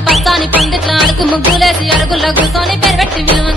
పస్తాని పందిట్ల అడుగు ముగ్గులేసి అడుగుల్లో కూర్చొని పెరబెట్టి విలువ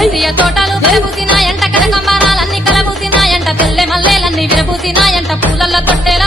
మల్లెప్రియ తోటలు విరబూసిన కనకంబరాలన్నీ కలబూసిన ఎంట మల్లెలన్నీ విరబూసిన ఎంట పూలల్ల తొట్టెల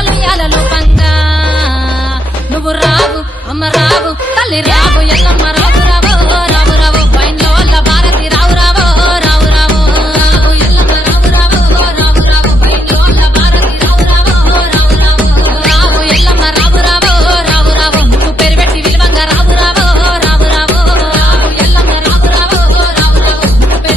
నువ్వు రావు అమ్మ రాబు తల్లి రాబు ఎల్లమ్మ రాబు రాబు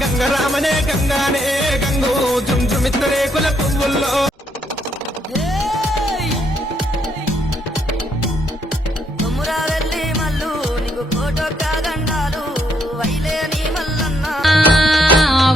గంగరామనే గంగానే గంగు జుంజుమిత్రరేకుల పువ్వుల్లో.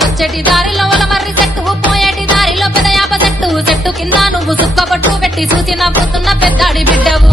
వచ్చేటి దారిలో వల మర్రి చెట్టు పోయేటి దారిలో పెద్ద యాప చెట్టు. చెట్టు కింద నువ్వు సుక్కపట్టు పెట్టి సూచిన పోతున్న పెద్దాడి బిడ్డవు.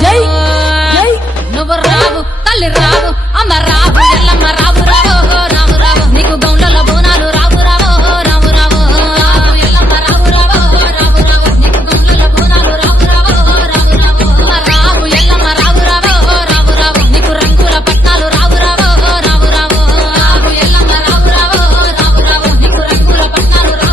నువ్వు రావు తల్లి రావు అమ్మ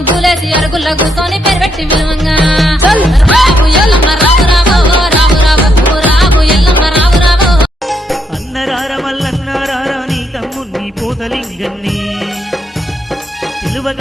ముగ్గులేసి అరుగుల కూర్చొని పెరిపెట్టి విలువంగా.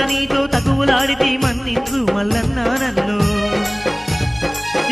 నీతో తగువులాడితే మన్నించు మల్లన్నా నన్ను.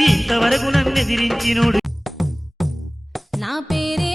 ఇంతవరకు నన్నెదిరించినోడు. నా పేరే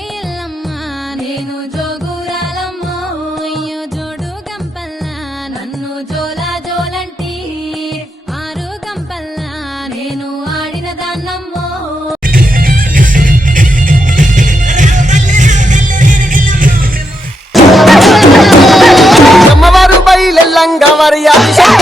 అమ్మవారు బయలెల్లంగ వరి అభిషేక్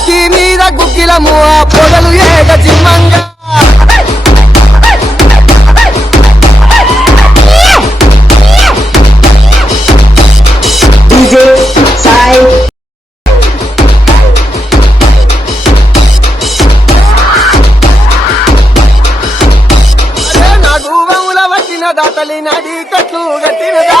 గట్టినదా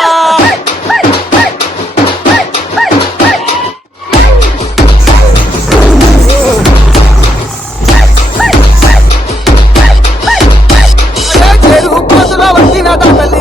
చెరువు కోతుల వచ్చిన దాతలి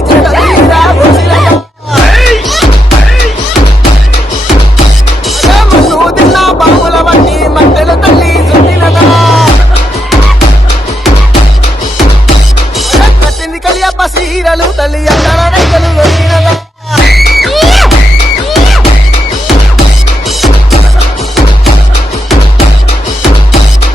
కలియప్ప సీరలు తల్లి అక్కడ వచ్చినదా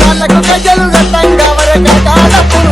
వాళ్ళకు గజ్జలు గట్టంగా వరక కాలప్పుడు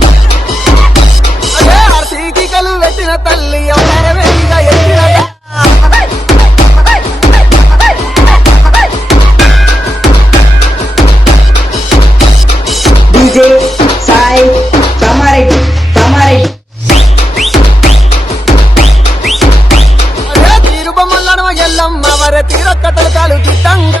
ఎల్లమ్మ వర తీరొక్క తలకాలు దిట్టంగా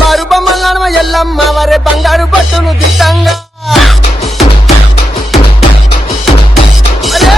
బారు ఎల్లమ్మ వరే బంగారు పట్టును దిట్టంగా అరే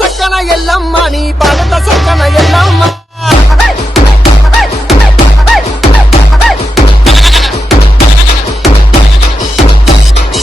సక్కన ఎల్లమ్మ నీ పాటంత సక్కన ఎల్లమ్మ.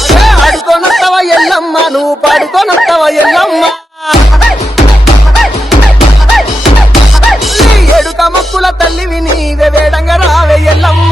అరే ఆడుకోనత్తవ ఎల్లమ్మ నువ్వు పాడుకోనత్తవ ఎల్లమ్మ. వేడుక మక్కుల తల్లివి నీవే వేడంగా రావే ఎల్లమ్మ.